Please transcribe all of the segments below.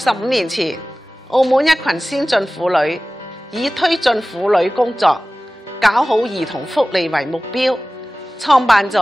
十五年前，澳門一群先進婦女以推進婦女工作、搞好兒童福利為目標，創辦咗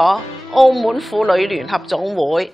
澳門婦女聯合總會。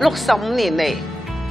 六十五年嚟，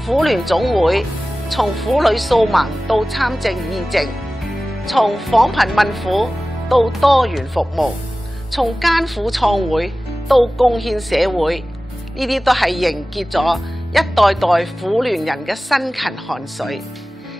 婦聯總會從婦女掃盲到參政議政，從訪貧問苦到多元服務，從艱苦創會到貢獻社會，呢啲都係凝結咗一代代婦聯人嘅辛勤汗水，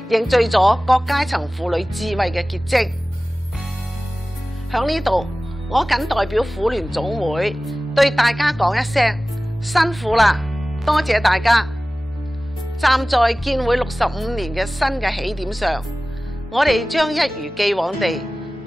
凝聚咗各階層婦女智慧嘅結晶。響呢度，我謹代表婦聯總會對大家講一聲辛苦啦！多謝大家！站在建會六十五年嘅新嘅起點上，我哋將一如既往地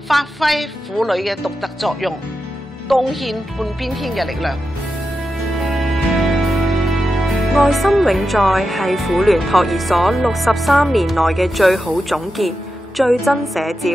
發揮婦女嘅獨特作用，貢獻半邊天嘅力量。愛心永在係婦聯托兒所六十三年來嘅最好總結、最真寫照。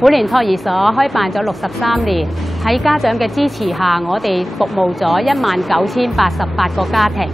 婦聯托兒所開辦咗六十三年，喺家長嘅支持下，我哋服務咗一萬九千八十八個家庭。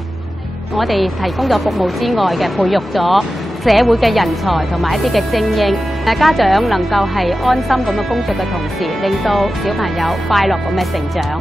我哋提供咗服務之外嘅，培育咗社會嘅人才同埋一啲嘅精英。誒，家長能夠係安心咁嘅工作嘅同時，令到小朋友快樂咁嘅成長。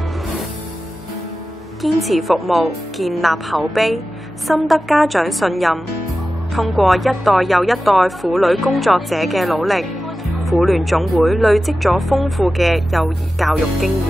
堅持服務，建立口碑，深得家長信任。通過一代又一代妇女工作者嘅努力。婦聯總會累積咗豐富嘅幼兒教育經驗。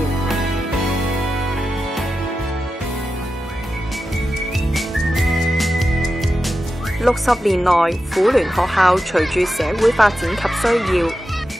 六十年來，婦聯學校隨住社會發展及需要，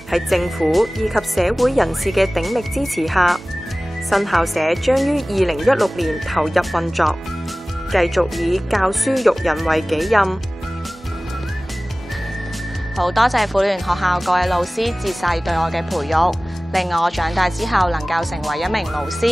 喺政府以及社會人士嘅鼎力支持下，新校舍将于二零一六年投入运作，继续以教书育人为己任。好多谢妇联学校各位老师自细对我嘅培育，令我长大之后能够成为一名老师，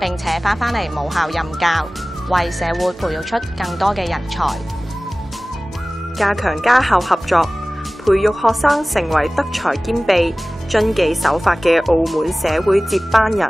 并且翻返嚟母校任教，为社会培育出更多嘅人才。加强家校合作，培育学生成为德才兼备、遵纪守法嘅澳门社会接班人。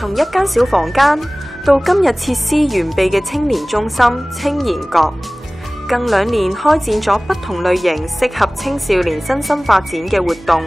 從一間小房間到今日設施完備嘅青年中心青年阁。近兩年開展咗不同類型適合青少年身心發展嘅活動。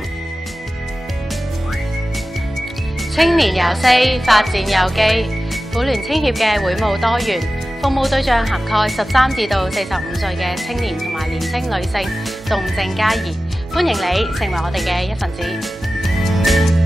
青年有思，發展有機。婦聯青協嘅會務多元，服務對象涵蓋十三至到四十五歲嘅青年同埋年輕女性，動靜皆宜。歡迎你成為我哋嘅一份子。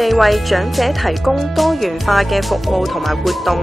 哋為長者提供多元化嘅服務同埋活動，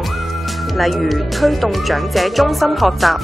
例如推動長者中心學習，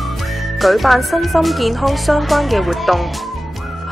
舉辦身心健康相關嘅活動，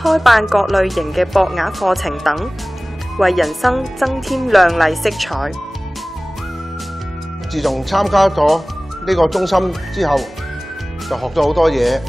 開辦各類型嘅博雅课程等，為人生增添亮麗色彩。自從參加咗呢個中心之後，就學咗好多嘢，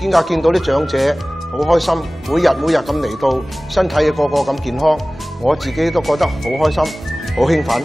兼夾見到啲長者好開心，每日每日咁嚟到，身體嘅個個咁健康。我自己都覺得好開心，好興奮。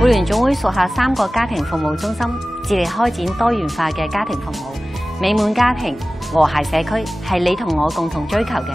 婦聯總會屬下三個家庭服務中心，致力開展多元化嘅家庭服務，美滿家庭。和諧社區係你同我共同追求嘅。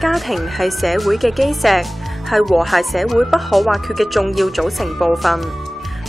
家庭係社會嘅基石，係和諧社會不可或缺嘅重要組成部分。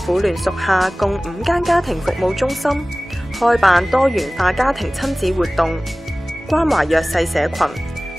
婦聯屬下共五間家庭服務中心，開辦多元化家庭親子活動，關懷弱勢社群，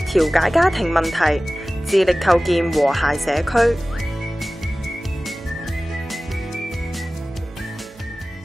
調解家庭問題，致力構建和諧社區。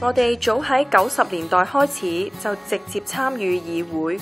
我哋早喺九十年代開始就直接參與議會，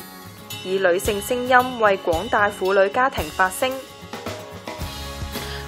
以女性聲音為廣大婦女家庭發聲。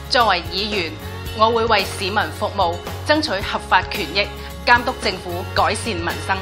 作為議員，我會為市民服務，爭取合法權益，監督政府改善民生。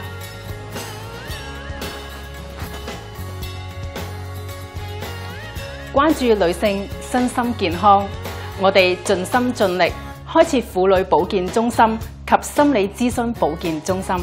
關注女性身心健康，我哋盡心盡力開設婦女保健中心及心理諮詢保健中心。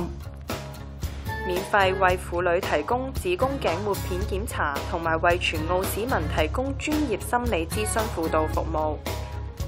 免費為婦女提供子宮頸抹片檢查，同埋為全澳市民提供專業心理諮詢輔導服務，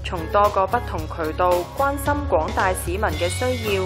從多個不同渠道關心廣大市民嘅需要，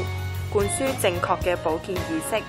灌輸正確嘅保健意識。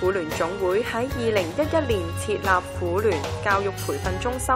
婦聯總會喺二零一一年設立婦聯教育培訓中心，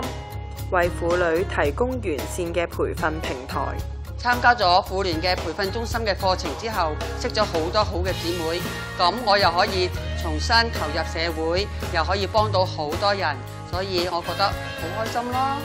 為婦女提供完善嘅培訓平台。參加咗婦聯嘅培訓中心嘅課程之後，識咗好多好嘅姊妹，咁我又可以重新投入社會，又可以幫到好多人，所以我覺得好開心咯。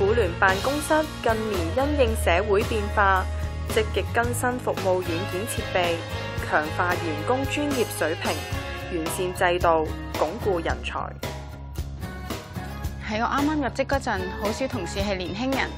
婦聯辦公室近年因應社會變化，積極更新服務軟件設備，強化員工專業水平，完善制度，鞏固人才。喺我啱啱入職嗰陣，好少同事係年輕人。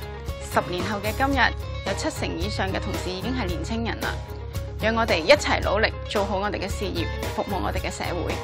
十年後嘅今日，有七成以上嘅同事已經係年轻人啦。讓我哋一齊努力，做好我哋嘅事業，服務我哋嘅社會。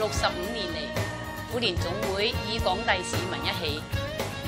六十五年嚟，婦聯總會以广大市民一起，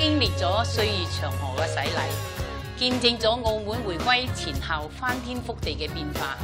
經歷咗歲月長河嘅洗礼，見證咗澳門回歸前後翻天覆地嘅變化，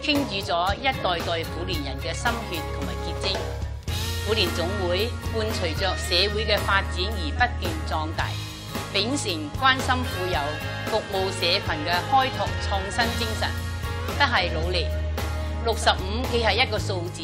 傾注咗一代代婦聯人嘅心血同埋结晶。妇联总会伴随着社会嘅发展而不断壮大，秉承关心婦幼、服务社群嘅开拓创新精神，不懈努力。六十五既係一個數字，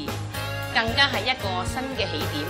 更加係一個新嘅起點。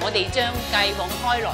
我哋將繼往開來，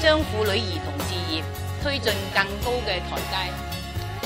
將婦女兒童事業推進更高嘅台階。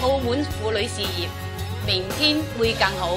澳門婦女事業，明天會更好。